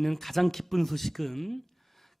있는 가장 기쁜 소식은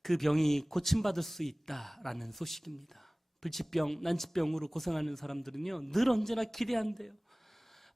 그 병이 고침받을 수 있다라는 소식입니다. 불치병, 난치병으로 고생하는 사람들은요, 늘 언제나 기대한대요.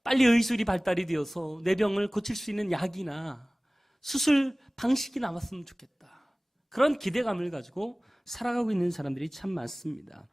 빨리 의술이 발달이 되어서 내 병을 고칠 수 있는 약이나 수술 방식이 나왔으면 좋겠다. 그런 기대감을 가지고 살아가고 있는 사람들이 참 많습니다.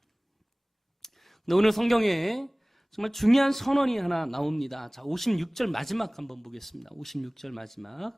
오늘 성경에 정말 중요한 선언이 하나 나옵니다. 자, 56절 마지막 한번 보겠습니다. 56절 마지막.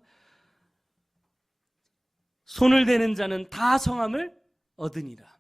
손을 대는 자는 다 성함을 얻으니라.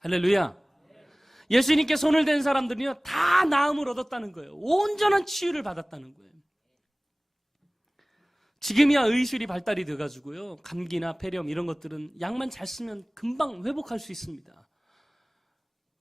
할렐루야. 예수님께 손을 댄 사람들은요, 다 나음을 얻었다는 거예요. 온전한 치유를 받았다는 거예요. 지금이야 의술이 발달이 돼가지고요, 감기나 폐렴 이런 것들은 약만 잘 쓰면 금방 회복할 수 있습니다.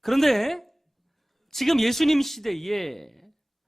그런데 지금 예수님 시대에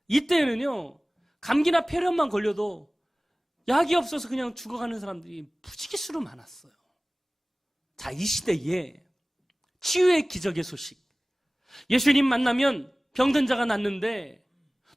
이때는요, 감기나 폐렴만 걸려도 약이 없어서 그냥 죽어가는 사람들이 무지개수로 많았어요. 자, 이 시대에 치유의 기적의 소식. 예수님 만나면 병든 자가 낫는데,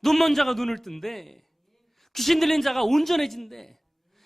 눈먼 자가 눈을 뜬대, 귀신 들린 자가 온전해진대.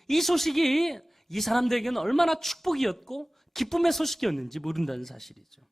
이 소식이 이 사람들에게는 얼마나 축복이었고 기쁨의 소식이었는지 모른다는 사실이죠.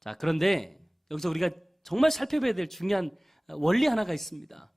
자, 그런데 여기서 우리가 정말 살펴봐야 될 중요한 원리 하나가 있습니다.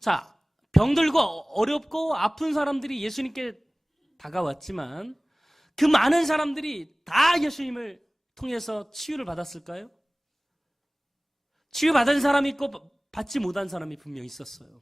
자, 병들고 어렵고 아픈 사람들이 예수님께 다가왔지만 그 많은 사람들이 다 예수님을 통해서 치유를 받았을까요? 치유받은 사람이 있고 받지 못한 사람이 분명히 있었어요.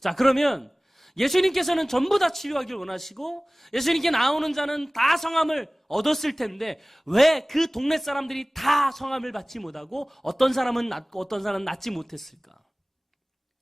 자, 그러면 예수님께서는 전부 다 치유하길 원하시고 예수님께 나오는 자는 다 성함을 얻었을 텐데 왜 그 동네 사람들이 다 성함을 받지 못하고 어떤 사람은 낫고 어떤 사람은 낫지 못했을까?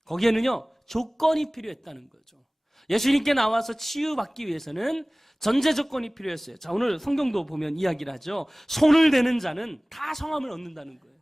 거기에는요 조건이 필요했다는 거죠. 예수님께 나와서 치유받기 위해서는 전제 조건이 필요했어요. 자 오늘 성경도 보면 이야기를 하죠. 손을 대는 자는 다 성함을 얻는다는 거예요.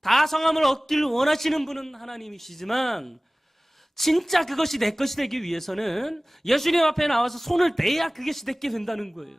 다 성함을 얻길 원하시는 분은 하나님이시지만 진짜 그것이 내 것이 되기 위해서는 예수님 앞에 나와서 손을 대야 그것이 되게 된다는 거예요.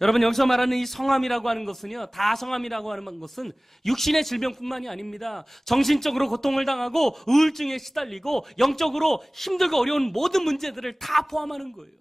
여러분 여기서 말하는 이 성함이라고 하는 것은요 다 성함이라고 하는 것은 육신의 질병뿐만이 아닙니다 정신적으로 고통을 당하고 우울증에 시달리고 영적으로 힘들고 어려운 모든 문제들을 다 포함하는 거예요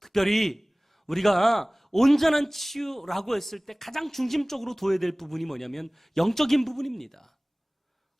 특별히 우리가 온전한 치유라고 했을 때 가장 중심적으로 둬야 될 부분이 뭐냐면 영적인 부분입니다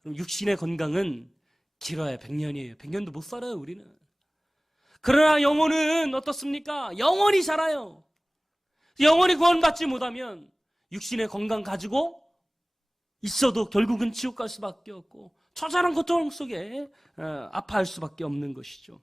그럼 육신의 건강은 길어야 100년이에요. 100년도 못 살아요, 우리는. 그러나 영혼은 어떻습니까? 영원히 살아요. 영원히 구원받지 못하면 육신의 건강 가지고 있어도 결국은 지옥 갈 수밖에 없고 처절한 고통 속에 어, 아파할 수밖에 없는 것이죠.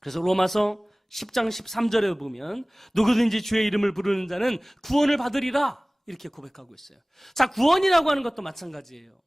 그래서 로마서 10장 13절에 보면 누구든지 주의 이름을 부르는 자는 구원을 받으리라 이렇게 고백하고 있어요. 자, 구원이라고 하는 것도 마찬가지예요.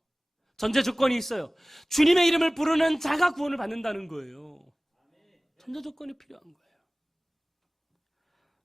전제 조건이 있어요. 주님의 이름을 부르는 자가 구원을 받는다는 거예요. 전제 조건이 필요한 거예요.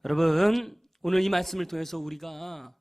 여러분, 오늘 이 말씀을 통해서 우리가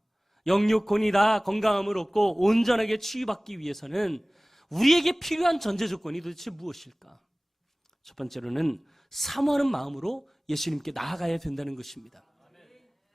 영육혼이 다 건강함을 얻고 온전하게 치유받기 위해서는 우리에게 필요한 전제 조건이 도대체 무엇일까? 첫 번째로는 사모하는 마음으로 예수님께 나아가야 된다는 것입니다.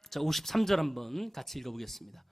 자, 53절 한번 같이 읽어보겠습니다.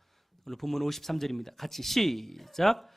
오늘 본문 53절입니다. 같이 시작.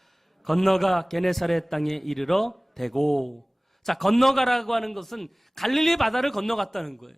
건너가 게네사렛 땅에 이르러 대고 자 건너가라고 하는 것은 갈릴리 바다를 건너갔다는 거예요.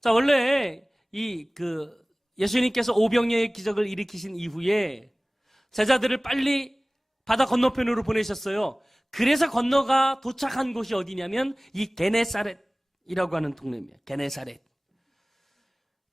자 원래 이 그 예수님께서 오병이의 기적을 일으키신 이후에 제자들을 빨리 바다 건너편으로 보내셨어요. 그래서 건너가 도착한 곳이 어디냐면 이 게네사렛이라고 하는 동네입니다. 게네사렛.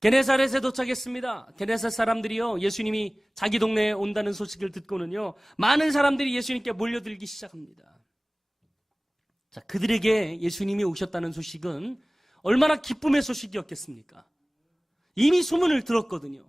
게네사렛에 도착했습니다. 게네사 사람들이요, 예수님이 자기 동네에 온다는 소식을 듣고는요, 많은 사람들이 예수님께 몰려들기 시작합니다. 자, 그들에게 예수님이 오셨다는 소식은 얼마나 기쁨의 소식이었겠습니까? 이미 소문을 들었거든요.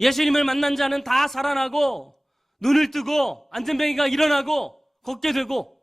예수님을 만난 자는 다 살아나고, 눈을 뜨고, 안전뱅이가 일어나고, 걷게 되고,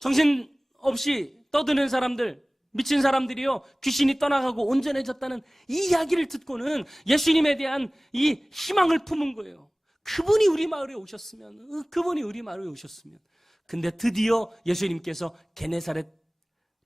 정신 없이 떠드는 사람들, 미친 사람들이요, 귀신이 떠나가고 온전해졌다는 이 이야기를 듣고는 예수님에 대한 이 희망을 품은 거예요. 그분이 우리 마을에 오셨으면, 어, 그분이 우리 마을에 오셨으면. 근데 드디어 예수님께서 게네사렛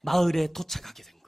마을에 도착하게 된 거예요.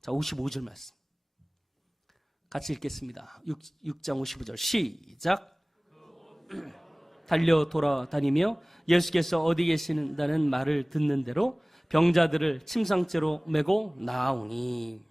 자, 55절 말씀. 같이 읽겠습니다. 6, 6장 55절. 시작. 달려 돌아다니며 예수께서 어디 계시는다는 말을 듣는 대로 병자들을 침상째로 메고 나오니.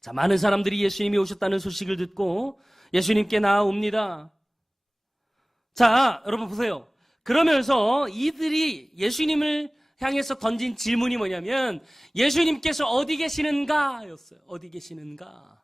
자, 많은 사람들이 예수님이 오셨다는 소식을 듣고 예수님께 나옵니다. 자, 여러분 보세요. 그러면서 이들이 예수님을 향해서 던진 질문이 뭐냐면 예수님께서 어디 계시는가? 였어요. 어디 계시는가?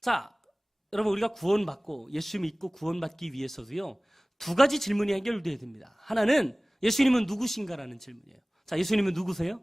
자, 여러분 우리가 구원받고 예수 믿고 구원받기 위해서도요. 두 가지 질문이 해결돼야 됩니다. 하나는 예수님은 누구신가라는 질문이에요. 자, 예수님은 누구세요?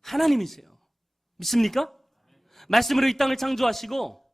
하나님이세요. 믿습니까? 말씀으로 이 땅을 창조하시고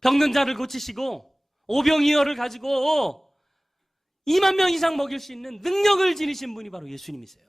병든 자를 고치시고 오병이어를 가지고 2만 명 이상 먹일 수 있는 능력을 지니신 분이 바로 예수님이세요.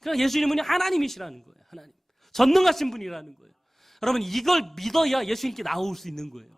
그러니까 예수님은 하나님이시라는 거예요. 하나님. 전능하신 분이라는 거예요. 여러분 이걸 믿어야 예수님께 나올 수 있는 거예요.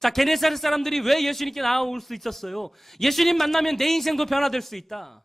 자, 게네사렛 사람들이 왜 예수님께 나올 수 있었어요? 예수님 만나면 내 인생도 변화될 수 있다.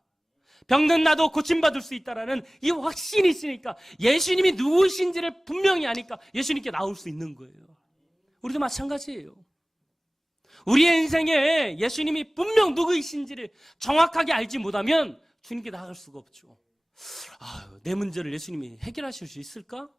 병든 나도 고침받을 수 있다라는 이 확신이 있으니까 예수님이 누구신지를 분명히 아니까 예수님께 나올 수 있는 거예요. 우리도 마찬가지예요. 우리의 인생에 예수님이 분명 누구이신지를 정확하게 알지 못하면 주님께 나아갈 수가 없죠. 아유, 내 문제를 예수님이 해결하실 수 있을까?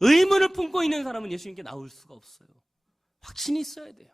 의문을 품고 있는 사람은 예수님께 나올 수가 없어요. 확신이 있어야 돼요.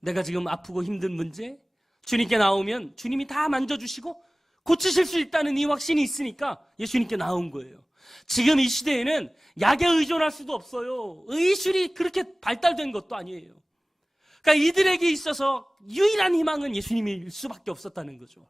내가 지금 아프고 힘든 문제, 주님께 나오면 주님이 다 만져주시고 고치실 수 있다는 이 확신이 있으니까 예수님께 나온 거예요. 지금 이 시대에는 약에 의존할 수도 없어요. 의술이 그렇게 발달된 것도 아니에요. 그러니까 이들에게 있어서 유일한 희망은 예수님일 수밖에 없었다는 거죠.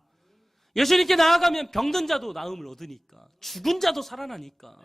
예수님께 나아가면 병든 자도 나음을 얻으니까, 죽은 자도 살아나니까.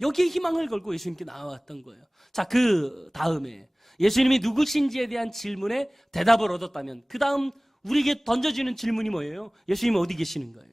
여기에 희망을 걸고 예수님께 나아왔던 거예요. 자, 그 다음에 예수님이 누구신지에 대한 질문에 대답을 얻었다면, 그 다음 우리에게 던져지는 질문이 뭐예요? 예수님이 어디 계시는 거예요?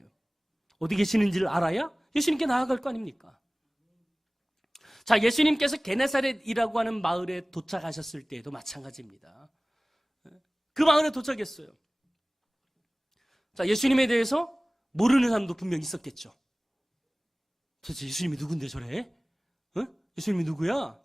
어디 계시는지를 알아야 예수님께 나아갈 거 아닙니까? 자, 예수님께서 게네사렛이라고 하는 마을에 도착하셨을 때에도 마찬가지입니다. 그 마을에 도착했어요. 자, 예수님에 대해서 모르는 사람도 분명 있었겠죠. 도대체 예수님이 누군데 저래? 어? 예수님이 누구야?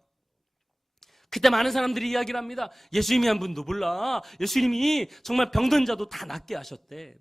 그때 많은 사람들이 이야기를 합니다. 예수님이 한 분도 몰라. 예수님이 정말 병든 자도 다 낫게 하셨대.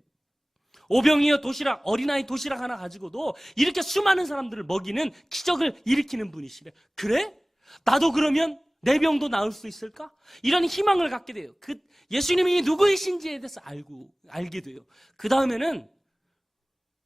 오병이어 도시락, 어린아이 도시락 하나 가지고도 이렇게 수많은 사람들을 먹이는 기적을 일으키는 분이시래. 그래? 나도 그러면 내 병도 나을 수 있을까? 이런 희망을 갖게 돼요. 그 예수님이 누구이신지에 대해서 알고 알게 돼요. 그 다음에는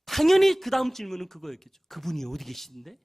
당연히 그 다음 질문은 그거였겠죠. 그분이 어디 계신데?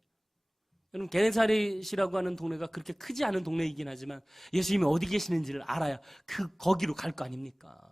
여러분 게네사렛이라고 하는 동네가 그렇게 크지 않은 동네이긴 하지만 예수님이 어디 계시는지를 알아야 그 거기로 갈 거 아닙니까?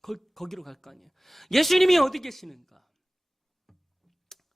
거, 거기로 갈 거 아니에요. 예수님이 어디 계시는가?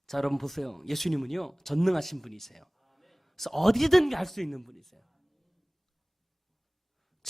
자, 여러분 보세요. 예수님은요, 전능하신 분이세요. 그래서 어디든 갈 수 있는 분이세요.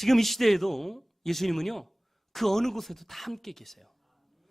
지금 이 시대에도 예수님은요, 그 어느 곳에도 다 함께 계세요.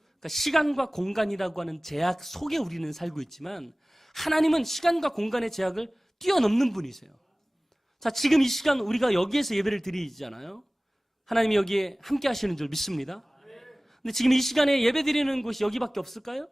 그러니까 시간과 공간이라고 하는 제약 속에 우리는 살고 있지만 하나님은 시간과 공간의 제약을 뛰어넘는 분이세요. 자, 지금 이 시간 우리가 여기에서 예배를 드리잖아요. 하나님이 여기에 함께 하시는 줄 믿습니다. 근데 지금 이 시간에 예배 드리는 곳이 여기밖에 없을까요?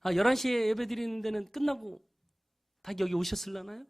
아, 11시에 예배 드리는 데는 끝나고 다 여기 오셨을라나요?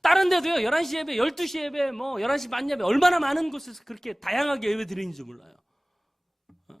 다른 데도요, 11시 예배, 12시 예배, 뭐, 11시 반 예배, 얼마나 많은 곳에서 그렇게 다양하게 예배 드리는지 몰라요. 어?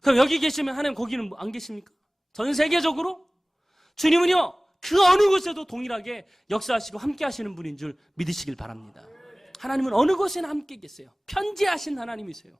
그럼 여기 계시면 하나님 거기는 뭐안 계십니까? 전 세계적으로? 주님은요, 그 어느 곳에도 동일하게 역사하시고 함께 하시는 분인 줄 믿으시길 바랍니다. 하나님은 어느 곳에나 함께 계세요. 편지하신 하나님이세요.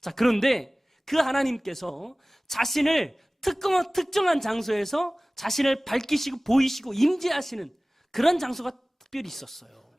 자, 그런데 그 하나님께서 자신을 특정, 특정한 장소에서 자신을 밝히시고 보이시고 임재하시는 그런 장소가 특별히 있었어요.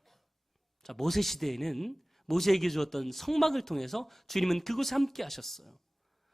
자, 모세 시대에는 모세에게 주었던 성막을 통해서 주님은 그곳에 함께 하셨어요.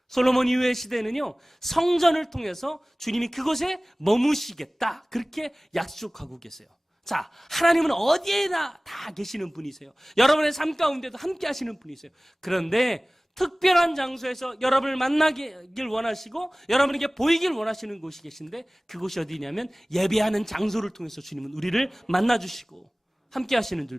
솔로몬 이후의 시대에는요, 성전을 통해서 주님이 그곳에 머무시겠다. 그렇게 약속하고 계세요. 자, 하나님은 어디에나 다 계시는 분이세요. 여러분의 삶 가운데도 함께 하시는 분이세요. 그런데 특별한 장소에서 여러분을 만나길 원하시고 여러분에게 보이길 원하시는 곳이 계신데 그곳이 어디냐면 예배하는 장소를 통해서 주님은 우리를 만나주시고 함께 하시는 줄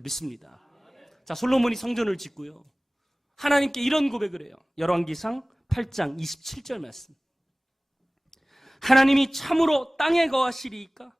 믿습니다. 자, 솔로몬이 성전을 짓고요. 하나님께 이런 고백을 해요. 열왕기상 8장 27절 말씀. 하나님이 참으로 땅에 거하시리이까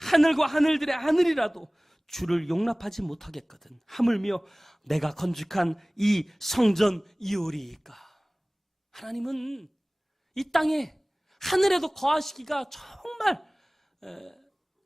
하늘과 하늘들의 하늘이라도 주를 용납하지 못하겠거든. 하물며 내가 건축한 이 성전 이오리이까. 하나님은 이 땅에 하늘에도 거하시기가 정말 에,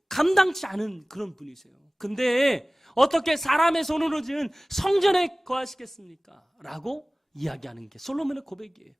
감당치 않은 그런 분이세요. 근데 어떻게 사람의 손으로 지은 성전에 거하시겠습니까? 라고 이야기하는 게 솔로몬의 고백이에요.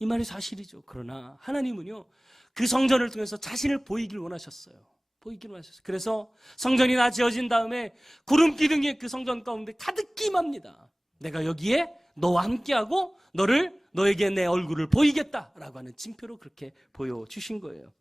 이 말이 사실이죠. 그러나 하나님은요, 그 성전을 통해서 자신을 보이길 원하셨어요. 보이길 원하셨어요. 그래서 성전이 다 지어진 다음에 구름 기둥이 그 성전 가운데 가득 임합니다. 내가 여기에 너와 함께하고 너를 너에게 내 얼굴을 보이겠다라고 하는 징표로 그렇게 보여 주신 거예요.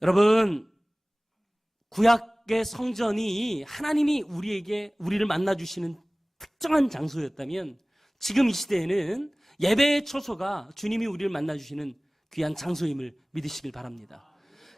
여러분, 구약의 성전이 하나님이 우리에게 우리를 만나 주시는 특정한 장소였다면 지금 이 시대에는 예배의 초소가 주님이 우리를 만나 주시는 귀한 장소임을 믿으시길 바랍니다.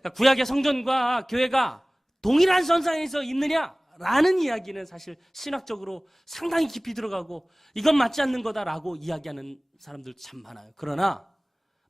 그러니까 구약의 성전과 교회가 동일한 선상에서 있느냐라는 이야기는 사실 신학적으로 상당히 깊이 들어가고 이건 맞지 않는 거다라고 이야기하는 사람들 참 많아요. 그러나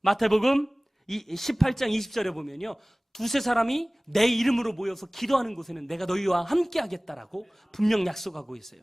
마태복음 18장 20절에 보면요. 두세 사람이 내 이름으로 모여서 기도하는 곳에는 내가 너희와 함께 하겠다라고 분명 약속하고 있어요.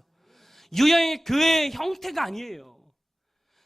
유형의 교회의 형태가 아니에요.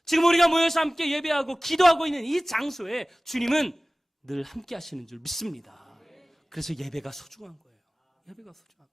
지금 우리가 모여서 함께 예배하고 기도하고 있는 이 장소에 주님은 늘 함께 하시는 줄 믿습니다. 그래서 예배가 소중한 거예요. 예배가 소중한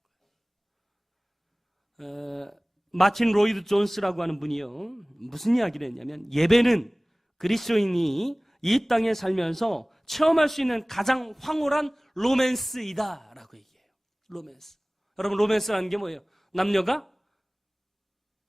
거예요. 어, 마틴 로이드 존스라고 하는 분이요. 무슨 이야기를 했냐면 예배는 그리스도인이 이 땅에 살면서 체험할 수 있는 가장 황홀한 로맨스이다라고 얘기해요. 로맨스. 여러분 로맨스라는 게 뭐예요? 남녀가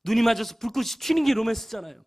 눈이 맞아서 불꽃이 튀는 게 로맨스잖아요.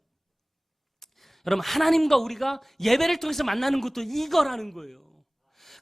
여러분 하나님과 우리가 예배를 통해서 만나는 것도 이거라는 거예요.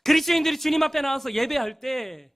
그리스도인들이 주님 앞에 나와서 예배할 때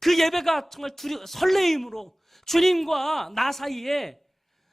그 예배가 정말 두려, 설레임으로 주님과 나 사이에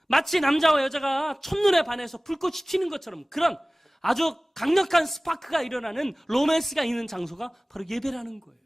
마치 남자와 여자가 첫눈에 반해서 불꽃이 튀는 것처럼 그런 아주 강력한 스파크가 일어나는 로맨스가 있는 장소가 바로 예배라는 거예요.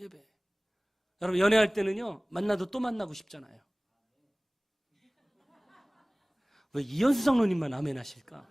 예배. 여러분 연애할 때는요 만나도 또 만나고 싶잖아요. 왜 이현수 장로님만 아멘 하실까?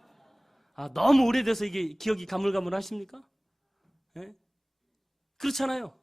아, 너무 오래돼서 이게 기억이 가물가물 하십니까? 네? 그렇잖아요.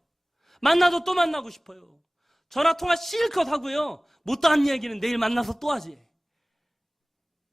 만나도 또 만나고 싶어요. 전화 통화 실컷 하고요. 못다한 얘기는 내일 만나서 또 하지.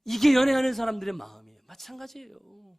이게 연애하는 사람들의 마음이에요. 마찬가지예요.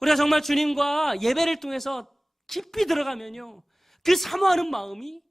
우리가 정말 주님과 예배를 통해서 깊이 들어가면요. 그 사모하는 마음이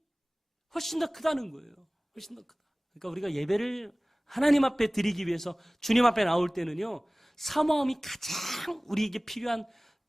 훨씬 더 크다는 거예요. 훨씬 더 크다. 그러니까 우리가 예배를 하나님 앞에 드리기 위해서 주님 앞에 나올 때는요, 사모함이 가장 우리에게 필요한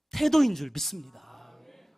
태도인 줄 믿습니다.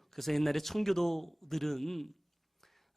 그래서 옛날에 청교도들은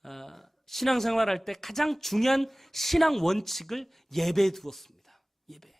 어, 신앙생활 할때 가장 중요한 신앙 원칙을 예배에 두었습니다. 예배.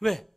왜?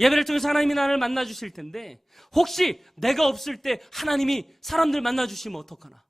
예배를 통해서 하나님이 나를 만나 주실 텐데 혹시 내가 없을 때 하나님이 사람들 만나 주시면 어떡하나?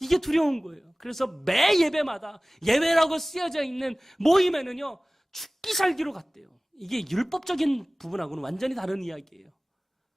이게 두려운 거예요. 그래서 매 예배마다 예배라고 쓰여져 있는 모임에는요, 죽기 살기로 갔대요. 이게 율법적인 부분하고는 완전히 다른 이야기예요.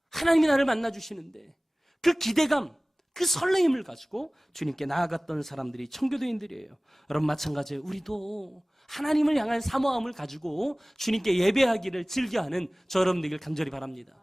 하나님이 나를 만나주시는데, 그 기대감, 그 설레임을 가지고 주님께 나아갔던 사람들이 청교도인들이에요. 여러분, 마찬가지예요. 우리도 하나님을 향한 사모함을 가지고 주님께 예배하기를 즐겨하는 저 여러분들에게 간절히 바랍니다.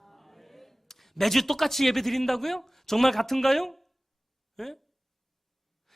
매주 똑같이 예배 드린다고요? 정말 같은가요? 네?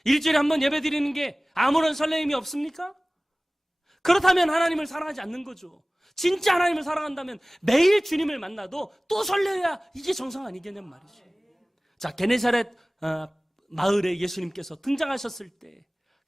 일주일에 한 번 예배 드리는 게 아무런 설레임이 없습니까? 그렇다면 하나님을 사랑하지 않는 거죠. 진짜 하나님을 사랑한다면 매일 주님을 만나도 또 설레야 이게 정상 아니겠냔 말이죠. 자, 게네사렛 어, 마을에 예수님께서 등장하셨을 때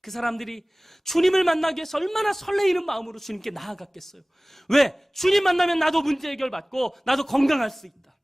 그 사람들이 주님을 만나기 위해서 얼마나 설레이는 마음으로 주님께 나아갔겠어요. 왜? 주님 만나면 나도 문제 해결받고 나도 건강할 수 있다.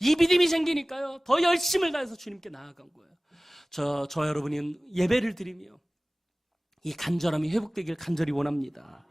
이 믿음이 생기니까요. 더 열심을 다해서 주님께 나아간 거예요. 저, 저 여러분이 예배를 드리며 이 간절함이 회복되길 간절히 원합니다.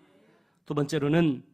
두 번째로는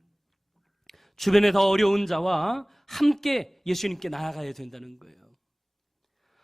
주변에 더 어려운 자와 함께 예수님께 나아가야 된다는 거예요.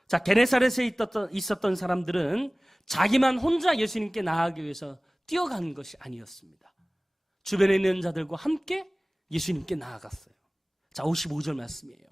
자, 게네사렛에 있었던, 있었던 사람들은 자기만 혼자 예수님께 나아가기 위해서 뛰어가는 것이 아니었습니다. 주변에 있는 자들과 함께 예수님께 나아갔어요. 자, 55절 말씀이에요.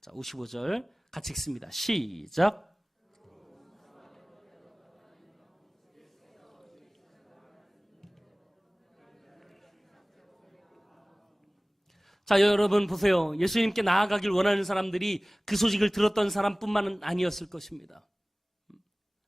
자, 55절 같이 읽습니다. 시작. 자, 여러분 보세요. 예수님께 나아가길 원하는 사람들이 그 소식을 들었던 사람뿐만은 아니었을 것입니다.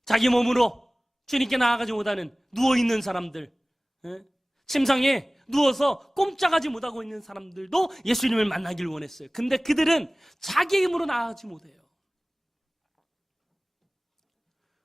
자기 몸으로 주님께 나아가지 못하는 누워있는 사람들, 예? 침상에 누워서 꼼짝하지 못하고 있는 사람들도 예수님을 만나길 원했어요. 근데 그들은 자기 힘으로 나아가지 못해요.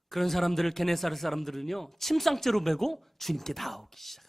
그런 사람들을 게네사르 사람들은요, 침상째로 메고 주님께 나오기 거예요.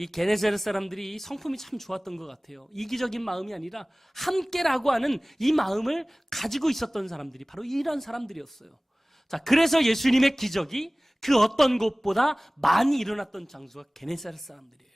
이 게네사르 사람들이 성품이 참 좋았던 것 같아요. 이기적인 마음이 아니라 함께라고 하는 이 마음을 가지고 있었던 사람들이 바로 이런 사람들이었어요. 자, 그래서 예수님의 기적이 그 어떤 곳보다 많이 일어났던 장소가 게네사르 사람들이에요.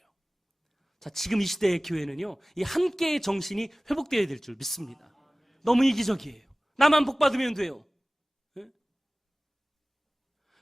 자, 지금 이 시대의 교회는요, 이 함께의 정신이 회복되어야 될 줄 믿습니다. 너무 이기적이에요. 나만 복 받으면 돼요. 예?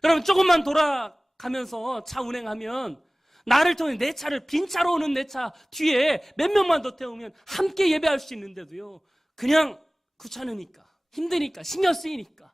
여러분, 조금만 돌아가면서 차 운행하면 나를 통해 내 차를 빈 차로 오는 내 차 뒤에 몇 명만 더 태우면 함께 예배할 수 있는데도요, 그냥 귀찮으니까, 힘드니까, 신경 쓰이니까,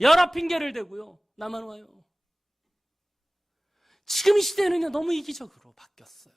여러 핑계를 대고요, 나만 와요. 지금 이 시대는요, 너무 이기적으로 바뀌었어요.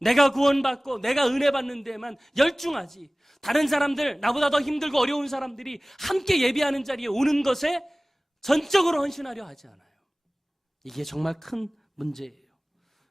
내가 구원받고 내가 은혜 받는 데만 열중하지. 다른 사람들, 나보다 더 힘들고 어려운 사람들이 함께 예배하는 자리에 오는 것에 전적으로 헌신하려 하지 않아요. 이게 정말 큰 문제예요.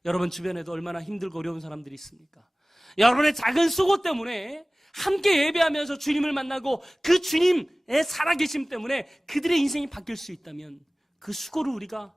여러분 주변에도 얼마나 힘들고 어려운 사람들이 있습니까? 여러분의 작은 수고 때문에 함께 예배하면서 주님을 만나고 그 주님의 살아계심 때문에 그들의 인생이 바뀔 수 있다면 그 수고를 우리가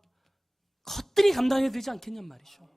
겉들이 감당해야 되지 않겠냔 말이죠.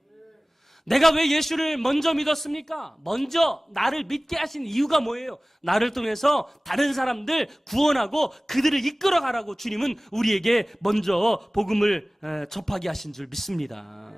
내가 왜 예수를 먼저 믿었습니까? 먼저 나를 믿게 하신 이유가 뭐예요? 나를 통해서 다른 사람들 구원하고 그들을 이끌어 가라고 주님은 우리에게 먼저 복음을 접하게 하신 줄 믿습니다.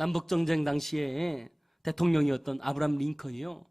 남북전쟁 당시에 대통령이었던 아브람 링컨이요.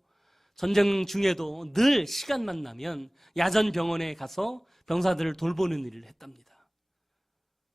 전쟁 중에도 늘 시간만 나면 야전 병원에 가서 병사들을 돌보는 일을 했답니다.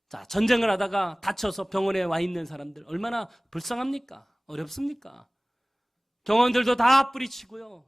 자, 전쟁을 하다가 다쳐서 병원에 와 있는 사람들 얼마나 불쌍합니까? 어렵습니까? 병원들도 다 뿌리치고요.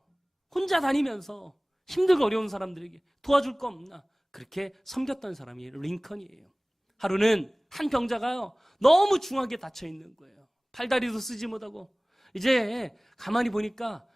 혼자 다니면서 힘들고 어려운 사람들에게 도와줄 거 없나? 그렇게 섬겼던 사람이 링컨이에요. 하루는 한 병자가요. 너무 중하게 다쳐 있는 거예요. 팔다리도 쓰지 못하고 이제 가만히 보니까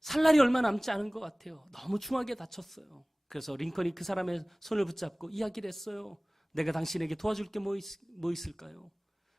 살 날이 얼마 남지 않은 것 같아요. 너무 중하게 다쳤어요. 그래서 링컨이 그 사람의 손을 붙잡고 이야기를 했어요. 내가 당신에게 도와줄 게 뭐 뭐 있을까요?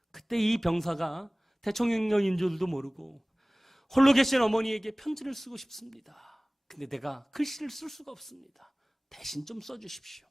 그때 이 병사가 대통령인 줄도 모르고 홀로 계신 어머니에게 편지를 쓰고 싶습니다. 근데 내가 글씨를 쓸 수가 없습니다. 대신 좀 써주십시오.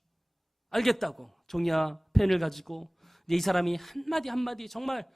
알겠다고 종이와 펜을 가지고 이 사람이 한마디 한마디 정말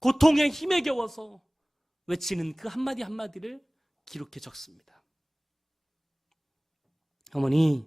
고통의 힘에 겨워서 외치는 그 한마디 한마디를 기록해 적습니다. 어머니,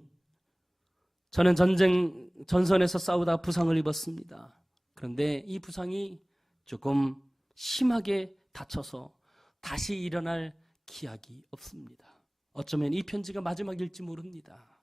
저는 전쟁 전선에서 싸우다 부상을 입었습니다. 그런데 이 부상이 조금 심하게 다쳐서 다시 일어날 기약이 없습니다. 어쩌면 이 편지가 마지막일지 모릅니다.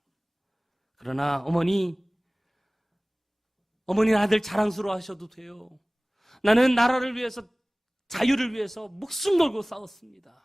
그러나 어머니, 어머니 아들 자랑스러워 하셔도 돼요. 나는 나라를 위해서, 자유를 위해서 목숨 걸고 싸웠습니다.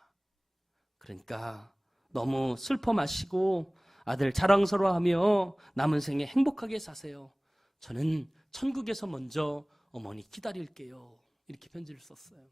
그러니까 너무 슬퍼 마시고 아들 자랑스러워하며 남은 생에 행복하게 사세요. 저는 천국에서 먼저 어머니 기다릴게요. 이렇게 편지를 썼어요.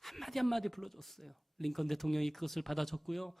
한마디 한마디 불러줬어요. 링컨 대통령이 그것을 받아 적고요.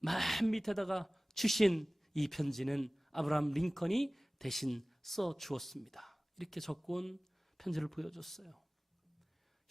맨 밑에다가 주신 이 편지는 아브라함 링컨이 대신 써 주었습니다. 이렇게 적고 온 편지를 보여줬어요.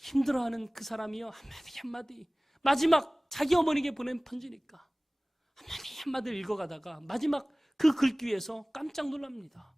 힘들어하는 그 사람이요. 한마디 한마디. 마지막 자기 어머니에게 보낸 편지니까. 한마디 한마디를 읽어가다가 마지막 그 글귀에서 깜짝 놀랍니다.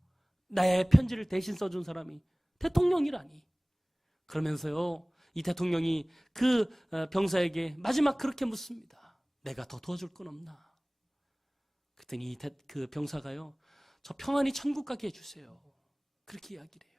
나의 편지를 대신 써준 사람이 대통령이라니. 그러면서요, 이 대통령이 그 어, 병사에게 마지막 그렇게 묻습니다. 내가 더 도와줄 건 없나? 그랬더니 그 병사가요, 저 평안히 천국 가게 해주세요. 그렇게 이야기를 해요.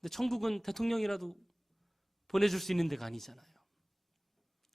근데 천국은 대통령이라도 보내줄 수 있는 데가 아니잖아요.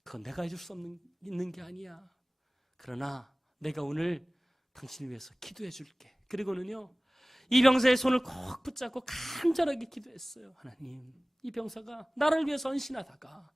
그건 내가 해줄 수 없는 있는 게 아니야. 그러나 내가 오늘 당신을 위해서 기도해 줄게. 그리고는요, 이 병사의 손을 꼭 붙잡고 간절하게 기도했어요. 하나님, 이 병사가 나를 위해서 헌신하다가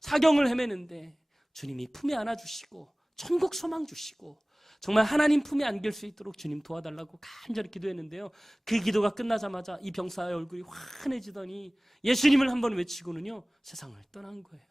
사경을 헤매는데 주님이 품에 안아주시고 천국 소망 주시고 정말 하나님 품에 안길 수 있도록 주님 도와달라고 간절히 기도했는데요. 그 기도가 끝나자마자 이 병사의 얼굴이 환해지더니 예수님을 한번 외치고는요, 세상을 떠난 거예요.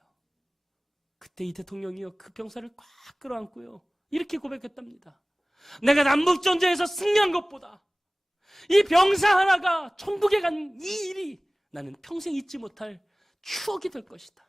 그때 이 대통령이요 그 병사를 꽉 끌어안고요 이렇게 고백했답니다. 내가 남북 전쟁에서 승리한 것보다 이 병사 하나가 천국에 간 이 일이 나는 평생 잊지 못할 추억이 될 것이다.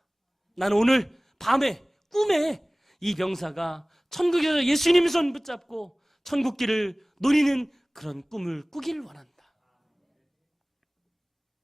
나는 오늘 밤에 꿈에 이 병사가 천국에서 예수님 손 붙잡고 천국 길을 노리는 그런 꿈을 꾸기를 원한다.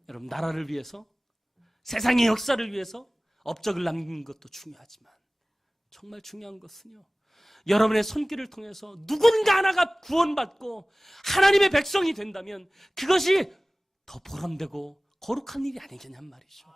여러분 나라를 위해서 세상의 역사를 위해서 업적을 남기는 것도 중요하지만 정말 중요한 것은요. 여러분의 손길을 통해서 누군가 하나가 구원받고 하나님의 백성이 된다면 그것이 더 보람되고 거룩한 일이 아니겠냔 말이죠.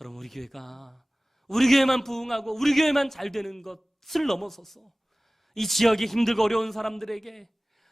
여러분 우리 교회가 우리 교회만 부흥하고 우리 교회만 잘 되는 것 을 넘어서서 이 지역에 힘들고 어려운 사람들에게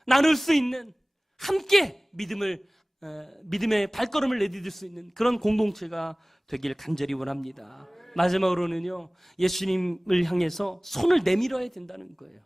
나눌 수 있는 함께 믿음을 에, 믿음의 발걸음을 내디딜 수 있는 그런 공동체가 되길 간절히 원합니다. 마지막으로는요 예수님을 향해서 손을 내밀어야 된다는 거예요.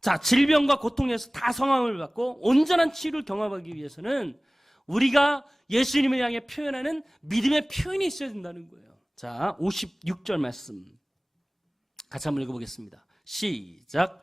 자 질병과 고통에서 다 성함을 받고 온전한 치유를 경험하기 위해서는 우리가 예수님을 향해 표현하는 믿음의 표현이 있어야 된다는 거예요. 자 56절 말씀 같이 한번 읽어보겠습니다. 시작.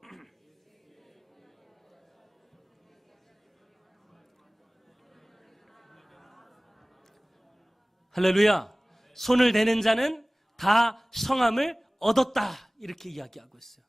할렐루야. 손을 대는 자는 다 성함을 얻었다. 이렇게 이야기하고 있어요.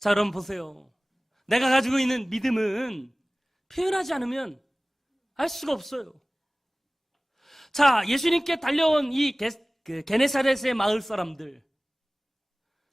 자, 여러분 보세요. 내가 가지고 있는 믿음은 표현하지 않으면 알 수가 없어요. 자, 예수님께 달려온 이 게, 그 게네사렛의 마을 사람들.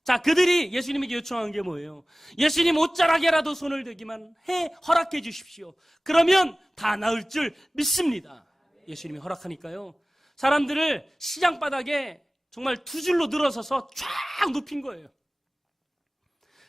자, 그들이 예수님에게 요청한 게 뭐예요? 예수님 옷자락에라도 손을 대기만 해 허락해 주십시오. 그러면 다 나을 줄 믿습니다. 예수님이 허락하니까요. 사람들을 시장 바닥에 정말 두 줄로 늘어서서 쫙 눕힌 거예요.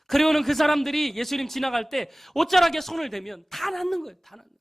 그리고는 그 사람들이 예수님 지나갈 때 옷자락에 손을 대면 다 낫는 거예요. 다 낫는 거예요.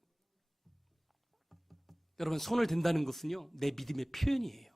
여러분 손을 댄다는 것은요 내 믿음의 표현이에요.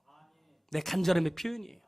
내 간절함의 표현이에요.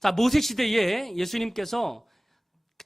자 모세 시대에 예수님께서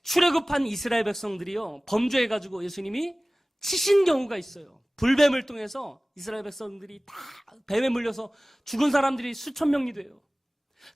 출애굽한 이스라엘 백성들이요 범죄해 가지고 예수님이 치신 경우가 있어요. 불뱀을 통해서 이스라엘 백성들이 다 뱀에 물려서 죽은 사람들이 수천 명이 돼요.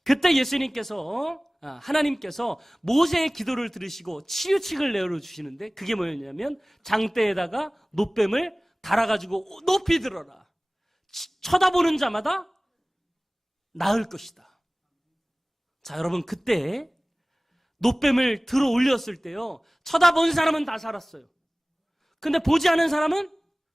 그때 예수님께서 아, 하나님께서 모세의 기도를 들으시고 치유칙을 내어 주시는데 그게 뭐였냐면 장대에다가 노뱀을 달아가지고 높이 들어라. 쳐다보는 자마다 나을 것이다. 자, 여러분, 그때 노뱀을 들어 올렸을 때요. 쳐다본 사람은 다 살았어요. 근데 보지 않은 사람은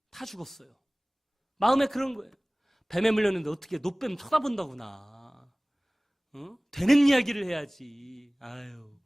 다 죽었어요. 마음에 그런 거예요. 뱀에 물렸는데 어떻게 노뱀 쳐다본다구나. 어? 되는 이야기를 해야지. 아유.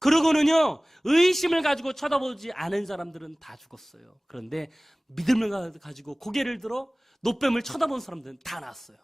그러고는요, 의심을 가지고 쳐다보지 않은 사람들은 다 죽었어요. 그런데 믿음을 가지고 고개를 들어 노뱀을 쳐다본 사람들은 다 났어요.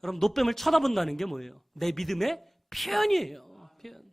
그럼 노뱀을 쳐다본다는 게 뭐예요? 내 믿음의 표현이에요. 표현.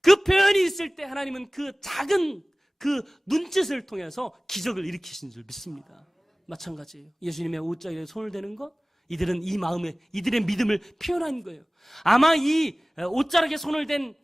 그 표현이 있을 때 하나님은 그 작은 그 눈짓을 통해서 기적을 일으키신 줄 믿습니다. 마찬가지예요. 예수님의 옷자리에 손을 대는 것, 이들은 이 마음에 이들의 믿음을 표현한 거예요. 아마 이 옷자락에 손을 댄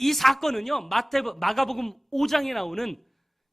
이 사건은요, 마태, 마가복음 5장에 나오는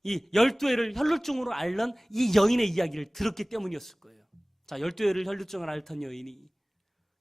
이 열두 해를 혈루증으로 앓는 이 여인의 이야기를 들었기 때문이었을 거예요. 자, 열두 해를 혈루증을 앓던 여인이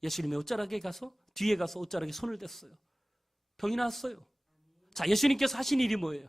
예수님의 옷자락에 가서 뒤에 가서 옷자락에 손을 댔어요. 병이 나았어요. 자, 예수님께서 하신 일이 뭐예요?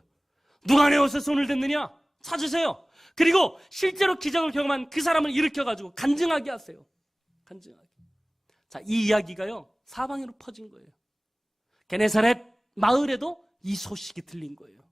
누가 내 옷에 손을 댔느냐? 찾으세요. 그리고 실제로 기적을 경험한 그 사람을 일으켜가지고 간증하게 하세요. 간증하게. 자, 이 이야기가요, 사방으로 퍼진 거예요. 게네사렛 마을에도 이 소식이 들린 거예요.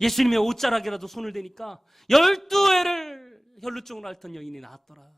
예수님의 옷자락이라도 손을 대니까 열두 해를 혈루증을 앓던 여인이 나았더라.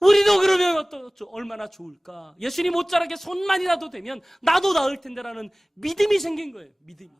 우리도 그러면 어떠, 얼마나 좋을까? 예수님 옷자락에 손만이라도 되면 나도 나을 텐데라는 믿음이 생긴 거예요. 믿음이.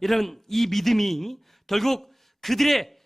이런 이 믿음이 결국 그들의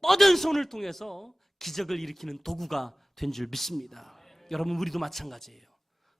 뻗은 손을 통해서 기적을 일으키는 도구가 된 줄 믿습니다. 여러분 우리도 마찬가지예요.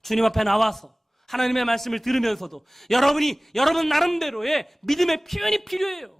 주님 앞에 나와서 하나님의 말씀을 들으면서도 여러분이 여러분 나름대로의 믿음의 표현이 필요해요.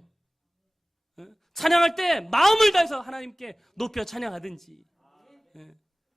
찬양할 때 마음을 다해서 하나님께 높여 찬양하든지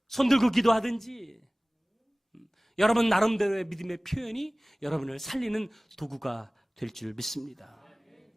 손 들고 기도하든지 여러분 나름대로의 믿음의 표현이 여러분을 살리는 도구가 될 줄 믿습니다.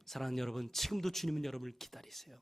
사랑하는 여러분, 지금도 주님은 여러분을 기다리세요.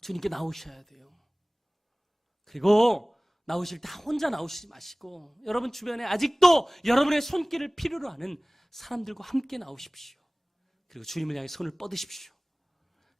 주님께 나오셔야 돼요. 그리고 나오실 때 혼자 나오시지 마시고 여러분 주변에 아직도 여러분의 손길을 필요로 하는 사람들과 함께 나오십시오. 그리고 주님을 향해 손을 뻗으십시오.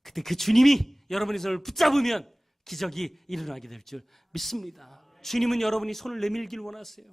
그때 그 주님이 여러분의 손을 붙잡으면 기적이 일어나게 될 줄 믿습니다. 주님은 여러분이 손을 내밀길 원하세요.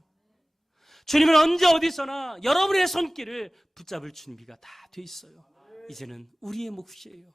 주님은 언제 어디서나 여러분의 손길을 붙잡을 준비가 다 돼 있어요. 이제는 우리의 몫이에요.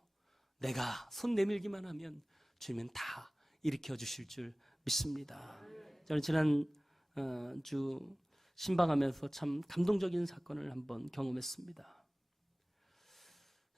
내가 손 내밀기만 하면 주님은 다 일으켜 주실 줄 믿습니다. 저는 지난 어, 주 신방하면서 참 감동적인 사건을 한번 경험했습니다.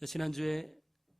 지난주에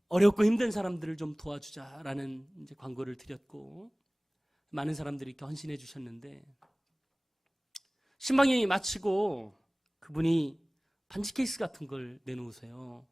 어렵고 힘든 사람들을 좀 도와주자라는 이제 광고를 드렸고 많은 사람들이 이렇게 헌신해 주셨는데 신방이 마치고 그분이 반지 케이스 같은 걸 내놓으세요.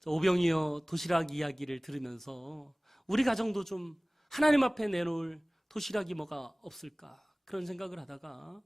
저 오병이어 도시락 이야기를 들으면서 우리 가정도 좀 하나님 앞에 내놓을 도시락이 뭐가 없을까 그런 생각을 하다가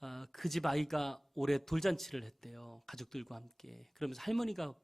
아, 그집 아이가 올해 돌잔치를 했대요 가족들과 함께 그러면서 할머니가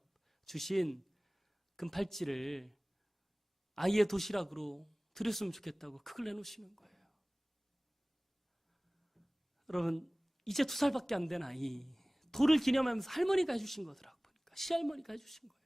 주신 금팔찌를 아이의 도시락으로 드렸으면 좋겠다고 그걸 내놓으시는 거예요. 여러분 이제 두 살밖에 안 된 아이 돌을 기념하면서 할머니가 해주신 거더라고 보니까 시할머니가 해주신 거예요.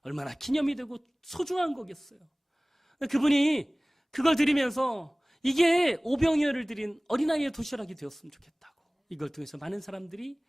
얼마나 기념이 되고 소중한 거겠어요. 그분이 그걸 드리면서 이게 오병이어를 드린 어린아이의 도시락이 되었으면 좋겠다고 이걸 통해서 많은 사람들이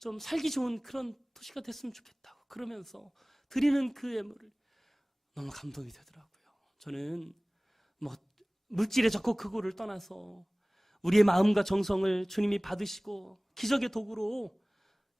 좀 살기 좋은 그런 도시가 됐으면 좋겠다고 그러면서 드리는 그 예물을 너무 감동이 되더라고요. 저는 뭐 물질의 적고 크고를 떠나서 우리의 마음과 정성을 주님이 받으시고 기적의 도구로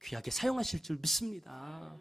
귀하게 사용하실 줄 믿습니다.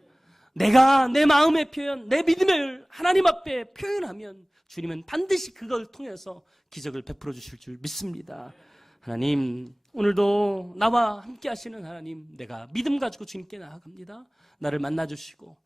내가 내 마음의 표현, 내 믿음을 하나님 앞에 표현하면 주님은 반드시 그걸 통해서 기적을 베풀어 주실 줄 믿습니다. 하나님, 오늘도 나와 함께 하시는 하나님, 내가 믿음 가지고 주님께 나아갑니다. 나를 만나 주시고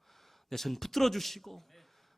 내 손 붙들어 주시고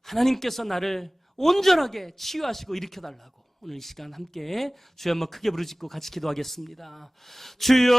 하나님께서 나를 온전하게 치유하시고 일으켜 달라고 오늘 이 시간 함께 주여 한번 크게 부르짖고 같이 기도하겠습니다. 주여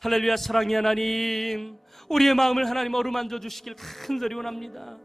할렐루야 사랑의 하나님 우리의 마음을 하나님 어루만져 주시길 간절히 원합니다.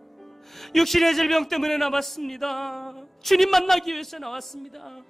육신의 질병 때문에 나왔습니다. 주님 만나기 위해서 나왔습니다.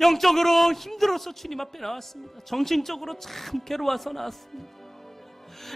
영적으로 힘들어서 주님 앞에 나왔습니다. 정신적으로 참 괴로워서 나왔습니다.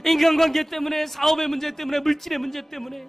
인간관계 때문에 사업의 문제 때문에 물질의 문제 때문에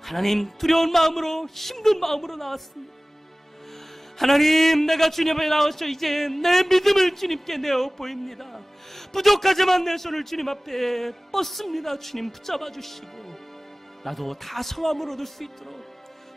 하나님 두려운 마음으로 힘든 마음으로 나왔습니다. 하나님 내가 주님 앞에 나와서 이제 내 믿음을 주님께 내어 보입니다. 부족하지만 내 손을 주님 앞에 뻗습니다. 주님 붙잡아 주시고 나도 다 성함을 얻을 수 있도록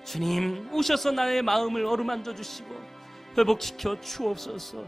주님 오셔서 나의 마음을 어루만져 주시고 회복시켜 주옵소서.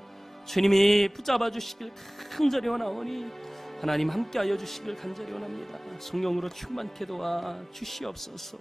주님이 붙잡아 주시길 간절히 원하오니 하나님 함께하여 주시길 간절히 원합니다. 성령으로 충만케 도와 주시옵소서.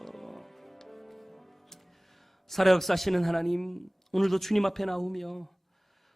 살아 역사하시는 하나님, 오늘도 주님 앞에 나오며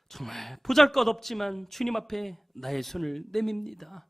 정말 보잘 것 없지만 주님 앞에 나의 손을 내밉니다.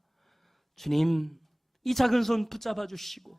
주님, 이 작은 손 붙잡아 주시고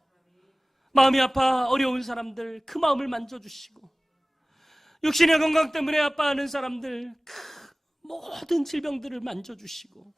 마음이 아파 어려운 사람들 그 마음을 만져 주시고 육신의 건강 때문에 아파하는 사람들 그 모든 질병들을 만져 주시고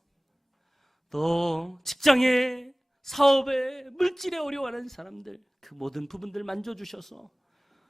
또 직장에 사업에 물질에 어려워하는 사람들 그 모든 부분들 만져주셔서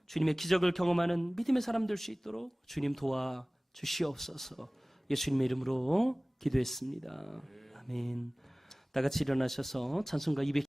주님의 기적을 경험하는 믿음의 사람 될 수 있도록 주님 도와 주시옵소서 예수님의 이름으로 기도했습니다. 아멘. 다 같이 일어나셔서 찬송가 200